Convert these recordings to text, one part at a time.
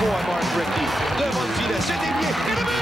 Ricky. Devant le filet, c'est dévié. Et le but!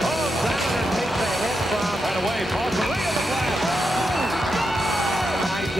Oh, Brown takes a hit from and away. Paul Correa the glass. Oh, Finds.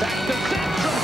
Back to Central.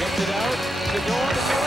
Gets it out. Door to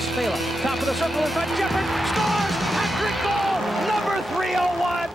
Ice Spela. Top of the circle in front. Shepard. Scores.